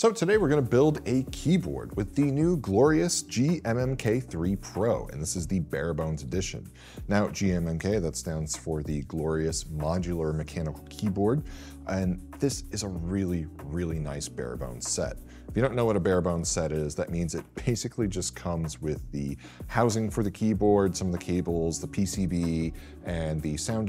So today we're going to build a keyboard with the new glorious GMMK3 Pro, and this is the bare bones edition. Now GMMK, that stands for the Glorious Modular Mechanical Keyboard, and this is a really, really nice bare bones set. If you don't know what a bare bones set is, that means it basically just comes with the housing for the keyboard, some of the cables, the PCB, and the sound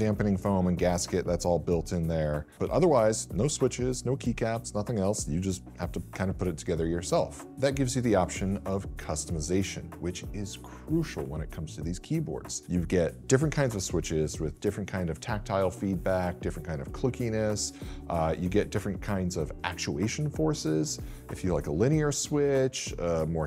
dampening foam and gasket, that's all built in there. But otherwise, no switches, no keycaps, nothing else. You just have to kind of put it together yourself. That gives you the option of customization, which is crucial when it comes to these keyboards. You get different kinds of switches with different kind of tactile feedback, different kind of clickiness. Uh, you get different kinds of actuation forces. If you like a linear switch, a more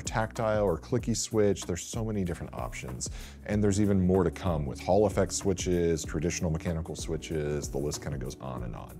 tactile or clicky switch. There's so many different options. And there's even more to come with Hall effect switches, traditional mechanical switches, the list kind of goes on and on.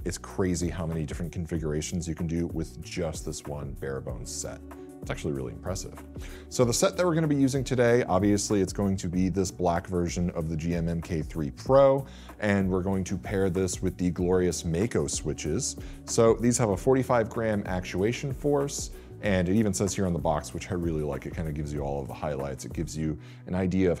It's crazy how many different configurations you can do with just this one bare bones set. It's actually really impressive. So the set that we're gonna be using today, obviously it's going to be this black version of the GMMK3 Pro, and we're going to pair this with the glorious Mako switches. So these have a 45 gram actuation force, and it even says here on the box, which I really like, it kind of gives you all of the highlights. It gives you an idea of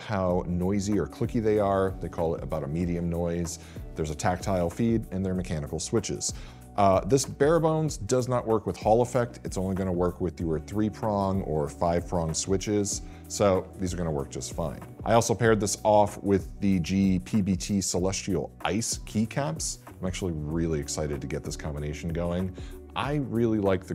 how noisy or clicky they are. They call it about a medium noise. There's a tactile feed and they're mechanical switches. Uh, this bare bones does not work with Hall effect. It's only gonna work with your three prong or five prong switches. So these are gonna work just fine. I also paired this off with the GPBT Celestial Ice keycaps. I'm actually really excited to get this combination going. I really like the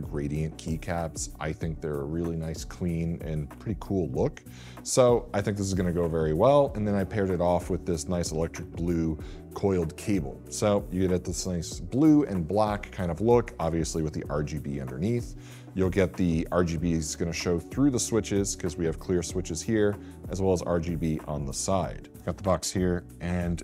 gradient keycaps. I think they're a really nice, clean, and pretty cool look. So I think this is gonna go very well. And then I paired it off with this nice electric blue coiled cable. So you get this nice blue and black kind of look, obviously with the RGB underneath. You'll get the RGB is gonna show through the switches because we have clear switches here, as well as RGB on the side. Got the box here, and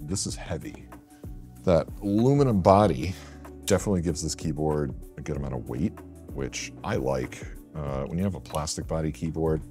this is heavy. That aluminum body definitely gives this keyboard a good amount of weight, which I like. Uh, when you have a plastic body keyboard,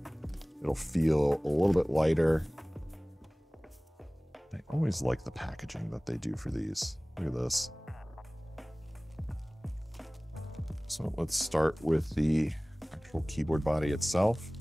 it'll feel a little bit lighter. I always like the packaging that they do for these. Look at this. So let's start with the actual keyboard body itself.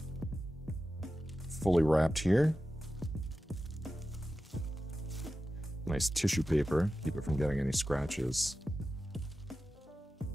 Fully wrapped here. Nice tissue paper, keep it from getting any scratches.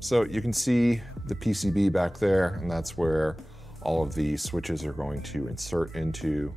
So you can see the PCB back there, and that's where all of the switches are going to insert into.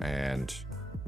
And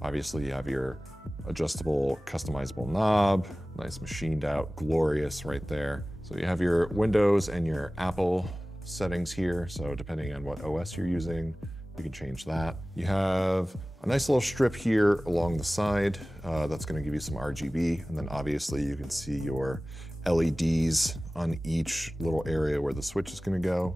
obviously you have your adjustable customizable knob, nice machined out, glorious right there. So you have your Windows and your Apple settings here. So depending on what OS you're using, you can change that. You have a nice little strip here along the side uh, that's gonna give you some RGB. And then obviously you can see your LEDs on each little area where the switch is gonna go.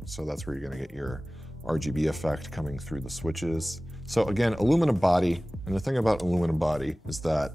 So that's where you're gonna get your RGB effect coming through the switches. So again, aluminum body, and the thing about aluminum body is that,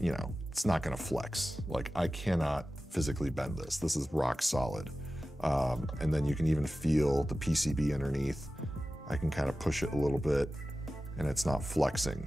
you know, it's not gonna flex. Like I cannot physically bend this. This is rock solid. Um, and then you can even feel the PCB underneath. I can kind of push it a little bit and it's not flexing.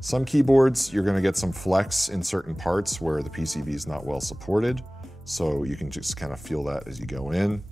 Some keyboards, you're gonna get some flex in certain parts where the PCB is not well supported. So you can just kind of feel that as you go in.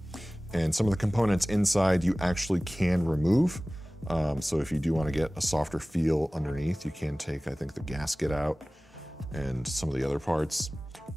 And some of the components inside you actually can remove. Um, so if you do want to get a softer feel underneath, you can take, I think, the gasket out and some of the other parts.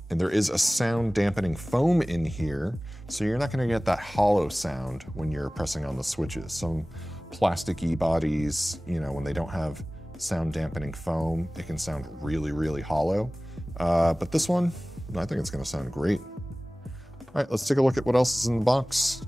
And there is a sound dampening foam in here, so you're not gonna get that hollow sound when you're pressing on the switches. Some plasticky bodies, you know, when they don't have sound dampening foam, it can sound really, really hollow. Uh, but this one, I think it's gonna sound great. All right, let's take a look at what else is in the box.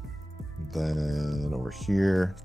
Then over here,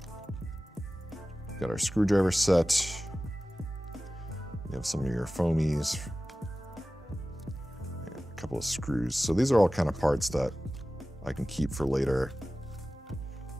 got our screwdriver set. You have some of your foamies, a couple of screws. So these are all kind of parts that I can keep for later.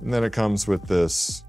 And then it comes with this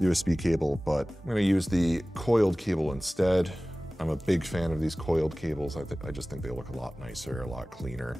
USB cable, but I'm gonna use the coiled cable instead. I'm a big fan of these coiled cables. I, I just think they look a lot nicer, a lot cleaner.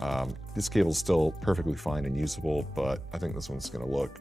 Um, this cable's still perfectly fine and usable, but I think this one's gonna look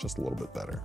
just a little bit better.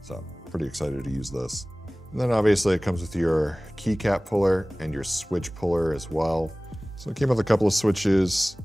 So pretty excited to use this. And then obviously it comes with your keycap puller and your switch puller as well. So it came with a couple of switches.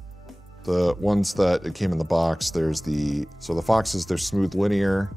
The ones that it came in the box, there's the, so the Foxes, they're smooth linear.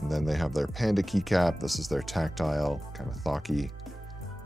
And then they have their Panda keycap. This is their tactile, kind of thocky.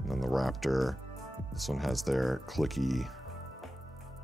And then the Raptor, this one has their clicky.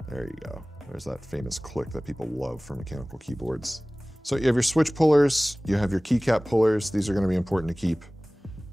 There you go. There's that famous click that people love for mechanical keyboards. So you have your switch pullers, you have your keycap pullers. These are gonna be important to keep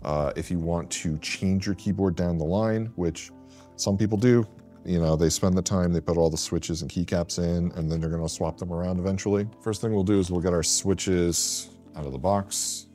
uh, if you want to change your keyboard down the line, which some people do. You know, they spend the time, they put all the switches and keycaps in, and then they're gonna swap them around eventually. First thing we'll do is we'll get our switches out of the box.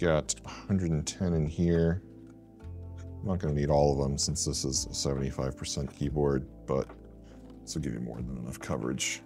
Got 110 in here. I'm not gonna need all of them since this is a 75% keyboard, but this will give you more than enough coverage.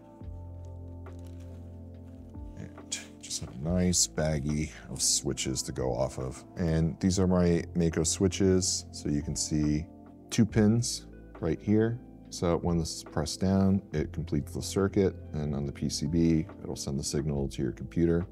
And just a nice baggie of switches to go off of. And these are my Mako switches. So you can see two pins right here. So when this is pressed down, it completes the circuit and on the PCB, it'll send the signal to your computer.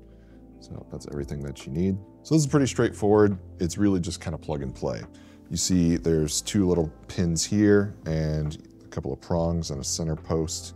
So that's everything that you need. So this is pretty straightforward. It's really just kind of plug and play. You see there's two little pins here and a couple of prongs and a center post.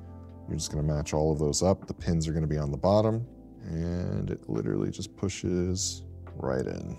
You're just gonna match all of those up. The pins are gonna be on the bottom and it literally just pushes right in.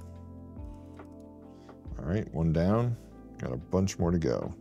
All right, one down, got a bunch more to go.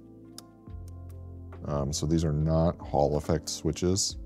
Um, so these are not Hall effect switches.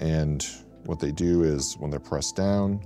And what they do is when they're pressed down,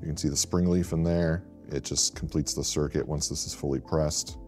you can see the spring leaf in there. It just completes the circuit once this is fully pressed.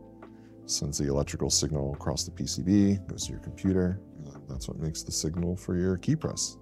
Sends the electrical signal across the PCB, goes to your computer. That's what makes the signal for your key press.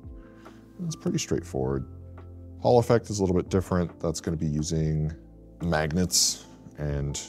It's pretty straightforward. Hall effect is a little bit different. That's going to be using magnets and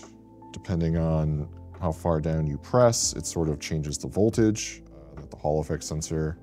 depending on how far down you press, it sort of changes the voltage uh, that the Hall effect sensor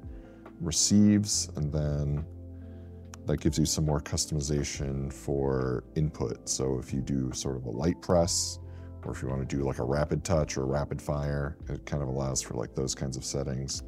receives and then that gives you some more customization for input. So if you do sort of a light press, or if you want to do like a rapid touch or rapid fire, it kind of allows for like those kinds of settings.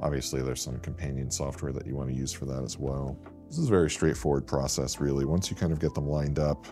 Obviously there's some companion software that you want to use for that as well. This is a very straightforward process really, once you kind of get them lined up.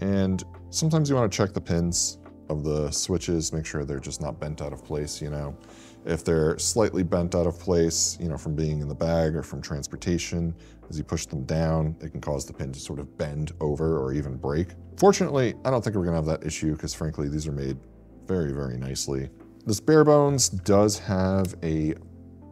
And sometimes you want to check the pins of the switches, make sure they're just not bent out of place, you know. If they're slightly bent out of place, you know, from being in the bag or from transportation, as you push them down, it can cause the pin to sort of bend over or even break. Fortunately, I don't think we're gonna have that issue because frankly, these are made very, very nicely. This bare bones does have a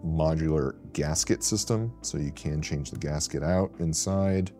modular gasket system, so you can change the gasket out inside.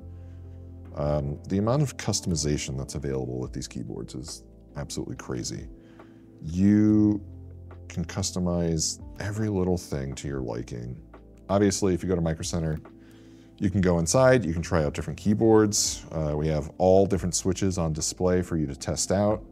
Um, the amount of customization that's available with these keyboards is absolutely crazy. You can customize every little thing to your liking. Obviously, if you go to Micro Center, you can go inside, you can try out different keyboards. Uh, we have all different switches on display for you to test out,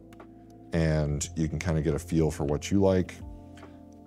and you can kind of get a feel for what you like.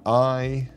I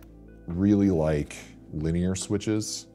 really like linear switches,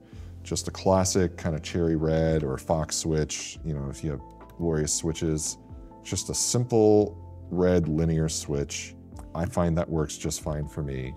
just a classic kind of cherry red or fox switch, you know, if you have glorious switches, just a simple red linear switch. I find that works just fine for me.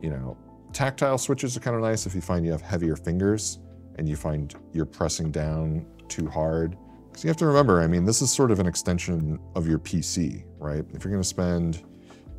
You know, tactile switches are kind of nice if you find you have heavier fingers and you find you're pressing down too hard. Because you have to remember, I mean, this is sort of an extension of your PC, right? If you're gonna spend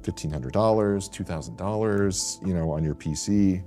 $1,500, $2,000, you know, on your PC,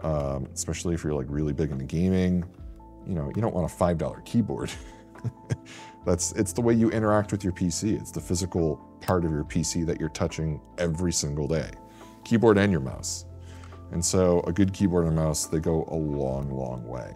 um, especially if you're like really big into gaming, you know, you don't want a $5 keyboard. That's, it's the way you interact with your PC. It's the physical part of your PC that you're touching every single day, keyboard and your mouse. And so a good keyboard and mouse, they go a long, long way.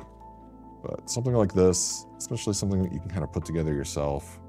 But something like this, especially something that you can kind of put together yourself,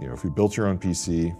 you know, if you built your own PC,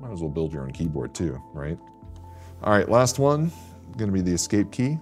might as well build your own keyboard too, right? All right, last one, gonna be the escape key.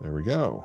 There we go.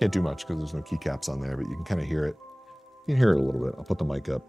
Can't do much because there's no keycaps on there, but you can kind of hear it. You can hear it a little bit. I'll put the mic up.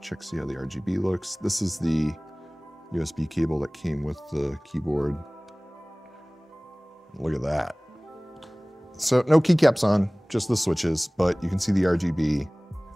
Check, see how the RGB looks. This is the USB cable that came with the keyboard. Look at that. So no keycaps on, just the switches, but you can see the RGB,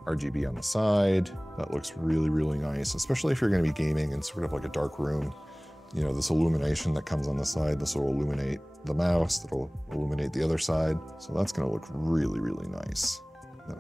RGB on the side. That looks really, really nice, especially if you're gonna be gaming in sort of like a dark room. You know, this illumination that comes on the side, this will illuminate the mouse, that'll illuminate the other side. So that's gonna look really, really nice.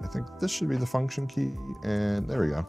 I think this should be the function key, and there we go.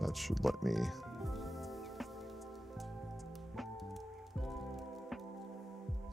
That should let me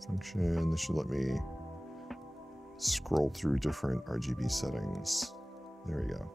function. This should let me scroll through different RGB settings. There we go.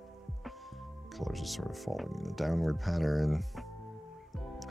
Colors are sort of falling in a downward pattern.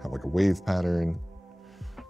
Have like a wave pattern.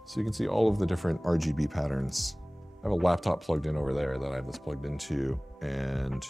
So you can see all of the different RGB patterns. I have a laptop plugged in over there that I have this plugged into and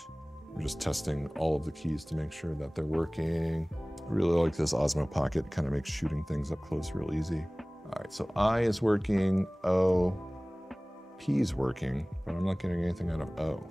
I'm just testing all of the keys to make sure that they're working. I really like this Osmo Pocket, kind of makes shooting things up close real easy. All right, so I is working, O, P is working, but I'm not getting anything out of O.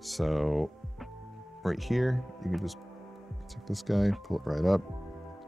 So right here, you can just take this guy, pull it right up.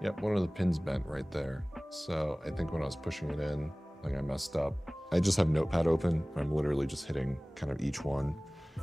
Yep, one of the pins bent right there. So I think when I was pushing it in, Think I messed up. I just have Notepad open. I'm literally just hitting kind of each one.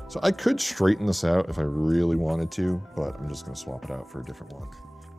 So I could straighten this out if I really wanted to, but I'm just gonna swap it out for a different one.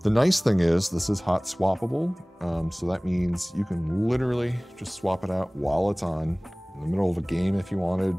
The nice thing is this is hot swappable. Um, so that means you can literally just swap it out while it's on in the middle of a game if you wanted.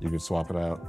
You could swap it out.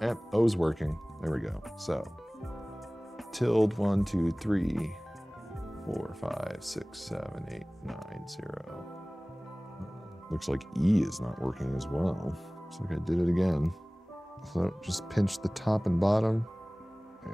And O's working. There we go. So tilde one, two, three, four, five, six, seven, eight, nine, zero. Looks like E is not working as well. Looks like I did it again. So just pinch the top and bottom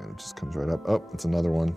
and it just comes right up. Oh, it's another one.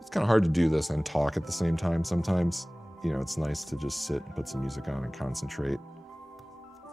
It's kind of hard to do this and talk at the same time sometimes. You know, it's nice to just sit and put some music on and concentrate.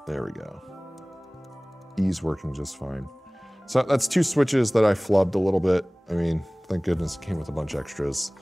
There we go. E's working just fine. So that's two switches that I flubbed a little bit. I mean, thank goodness it came with a bunch of extras.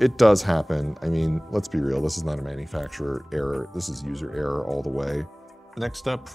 It does happen. I mean, let's be real. This is not a manufacturer error. This is user error all the way. Next up,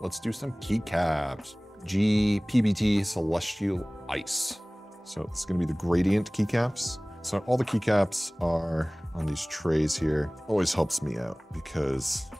let's do some keycaps. GPBT Celestial Ice. So it's gonna be the gradient keycaps. So all the keycaps are on these trays here. Always helps me out because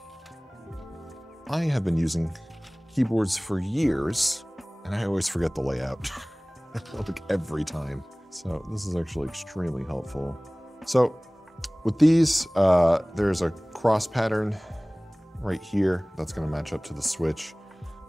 I have been using keyboards for years and I always forget the layout. like every time. So this is actually extremely helpful. So with these, uh, there's a cross pattern right here that's gonna match up to the switch.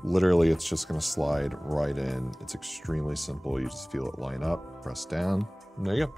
Literally, it's just gonna slide right in. It's extremely simple. You just feel it line up, press down, and there you go.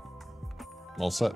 All set.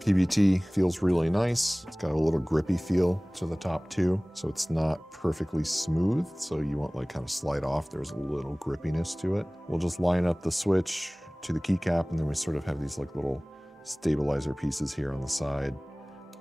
PBT feels really nice. It's got a little grippy feel to the top too, so it's not perfectly smooth, so you won't like kind of slide off. There's a little grippiness to it. We'll just line up the switch to the keycap, and then we sort of have these like little stabilizer pieces here on the side,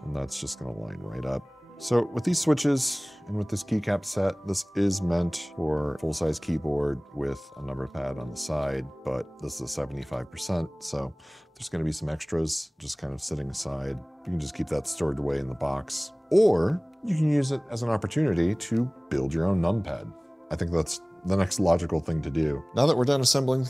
and that's just gonna line right up. So with these switches and with this keycap set, this is meant for full-size keyboard with a number pad on the side, but this is a 75%, so there's gonna be some extras just kind of sitting aside. You can just keep that stored away in the box, or you can use it as an opportunity to build your own numpad. I think that's the next logical thing to do. Now that we're done assembling the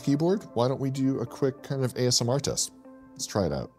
keyboard, why don't we do a quick kind of ASMR test? Let's try it out.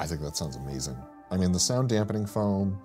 I think that sounds amazing. I mean, the sound dampening foam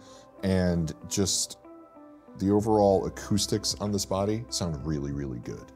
and just the overall acoustics on this body sound really, really good.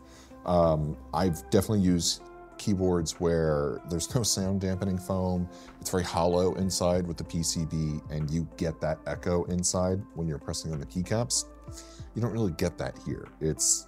Um, I've definitely used keyboards where there's no sound dampening foam. It's very hollow inside with the PCB and you get that echo inside when you're pressing on the keycaps. You don't really get that here. It's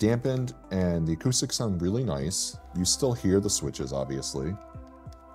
dampened and the acoustics sound really nice. You still hear the switches, obviously.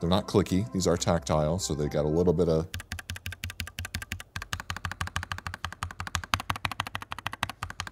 They're not clicky, these are tactile, so they got a little bit of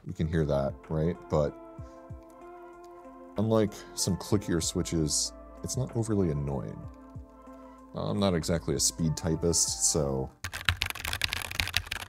you can hear that, right? But unlike some clickier switches, it's not overly annoying. Uh, I'm not exactly a speed typist, so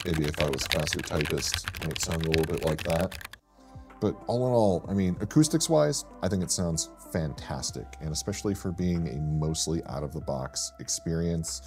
maybe if I was a faster typist, it might sound a little bit like that. But all in all, I mean, acoustics wise, I think it sounds fantastic. And especially for being a mostly out of the box experience,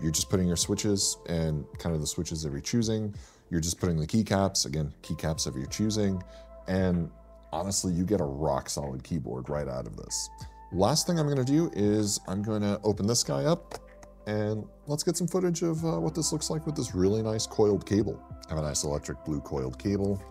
you're just putting your switches and kind of the switches of your choosing. You're just putting the keycaps, again, keycaps of your choosing. And honestly, you get a rock solid keyboard right out of this. Last thing I'm gonna do is I'm gonna open this guy up and let's get some footage of uh, what this looks like with this really nice coiled cable. I have a nice electric blue coiled cable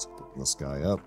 Let's open this guy up.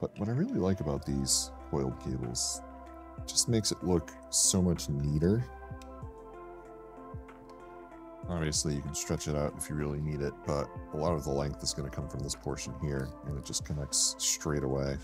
What I really like about these coiled cables just makes it look so much neater. Obviously, you can stretch it out if you really need it, but a lot of the length is going to come from this portion here, and it just connects straight away.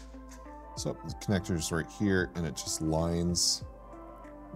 So the connector's right here, and it just lines,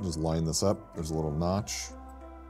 just line this up. There's a little notch.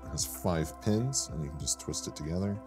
It has five pins, and you can just twist it together.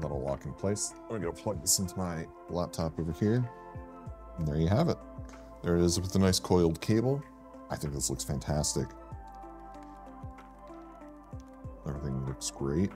That'll lock in place. I'm gonna go plug this into my laptop over here. And there you have it. There it is with a nice coiled cable. I think this looks fantastic. Everything looks great.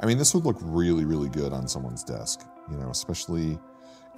I mean, this would look really, really good on someone's desk, you know, especially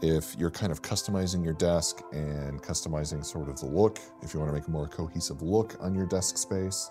if you're kind of customizing your desk and customizing sort of the look, if you want to make a more cohesive look on your desk space,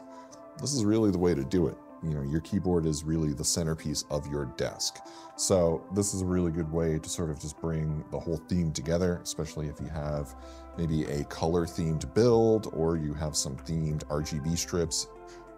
this is really the way to do it. You know, your keyboard is really the centerpiece of your desk. So this is a really good way to sort of just bring the whole theme together, especially if you have maybe a color themed build or you have some themed RGB strips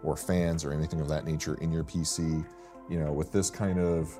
or fans or anything of that nature in your PC. You know, with this kind of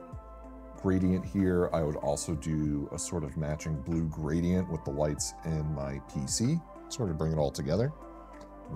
gradient here, I would also do a sort of matching blue gradient with the lights in my PC, sort of bring it all together.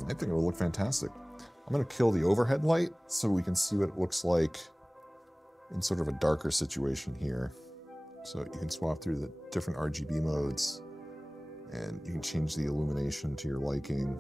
I think it would look fantastic. I'm gonna kill the overhead light so we can see what it looks like in sort of a darker situation here. So you can swap through the different RGB modes and you can change the illumination to your liking.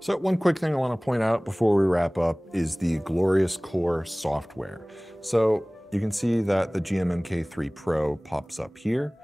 So one quick thing I want to point out before we wrap up is the Glorious Core software. So you can see that the GMMK3 Pro pops up here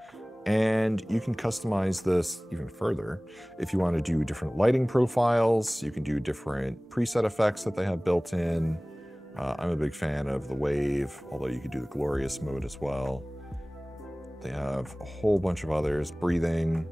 and you can customize this even further. If you want to do different lighting profiles, you can do different preset effects that they have built in. Uh, I'm a big fan of the wave, although you could do the glorious mode as well. They have a whole bunch of others, breathing.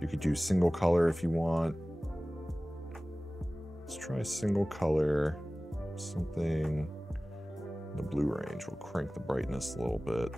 You could do single color if you want. Let's try single color, something the blue range. We'll crank the brightness a little bit.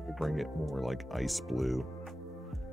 Maybe bring it more like ice blue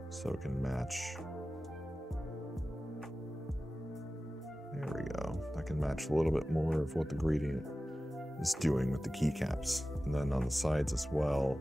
so it can match. There we go. That can match a little bit more of what the gradient is doing with the keycaps. And then on the sides as well,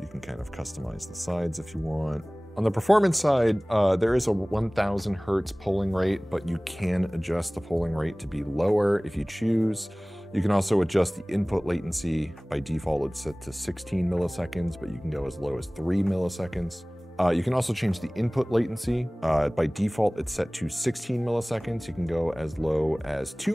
you can kind of customize the sides if you want. On the performance side, uh, there is a 1000 hertz polling rate, but you can adjust the polling rate to be lower if you choose. You can also adjust the input latency. By default, it's set to 16 milliseconds, but you can go as low as three milliseconds. Uh, you can also change the input latency. Uh, by default, it's set to 16 milliseconds. You can go as low as two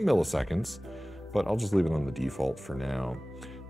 milliseconds, but I'll just leave it on the default for now.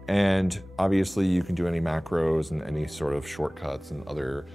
And obviously you can do any macros and any sort of shortcuts and other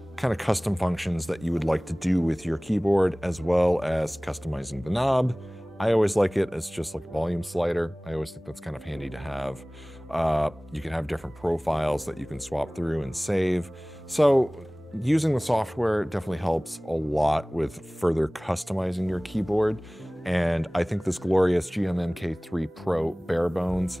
kind of custom functions that you would like to do with your keyboard, as well as customizing the knob. I always like it as just like a volume slider. I always think that's kind of handy to have. Uh, you can have different profiles that you can swap through and save. So using the software definitely helps a lot with further customizing your keyboard. And I think this glorious GMMK3 Pro bare bones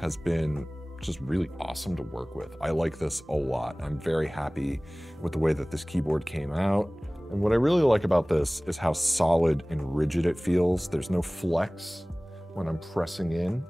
has been just really awesome to work with. I like this a lot. I'm very happy with the way that this keyboard came out. And what I really like about this is how solid and rigid it feels. There's no flex when I'm pressing in.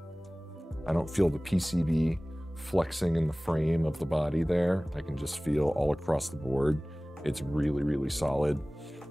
I don't feel the PCB flexing in the frame of the body there. I can just feel all across the board. It's really, really solid.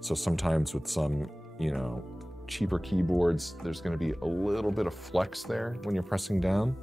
So sometimes with some, you know, cheaper keyboards, there's gonna be a little bit of flex there when you're pressing down.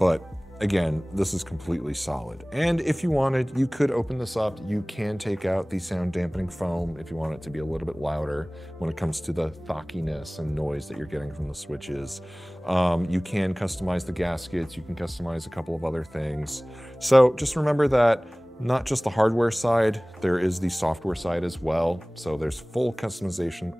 But Again, this is completely solid. And if you wanted, you could open this up. You can take out the sound dampening foam if you want it to be a little bit louder when it comes to the thockiness and noise that you're getting from the switches. Um, you can customize the gaskets. You can customize a couple of other things. So just remember that not just the hardware side, there is the software side as well. So there's full customization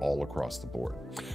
all across the board.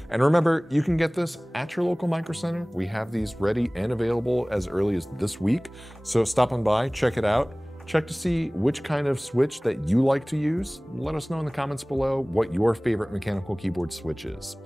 And remember, you can get this at your local Micro Center. We have these ready and available as early as this week. So stop on by, check it out. Check to see which kind of switch that you like to use. Let us know in the comments below what your favorite mechanical keyboard switch is.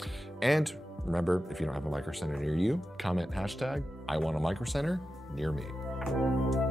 And remember, if you don't have a Micro Center near you, comment hashtag I want a Micro Center near me.